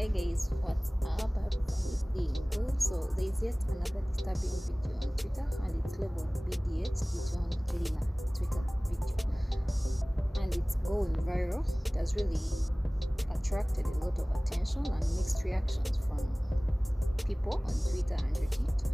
Hey guys, what's up? Is doing. So there's yet another disturbing video on Twitter and it's labeled BDH Dijon Lyna Twitter video. And it's going viral. It has really attracted a lot of attention and mixed reactions from people on Twitter and Reddit.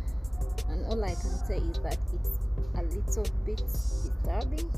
And all I can say is that it's a little bit disturbing,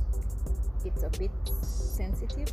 it's a bit sensitive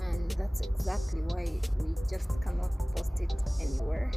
and that's exactly why we just cannot post it anywhere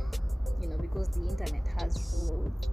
you know because the internet has rules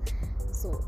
so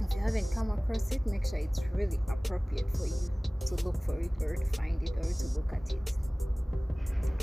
if you haven't come across it make sure it's really appropriate for you to look for it or to find it or to look at it.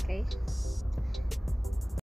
Okay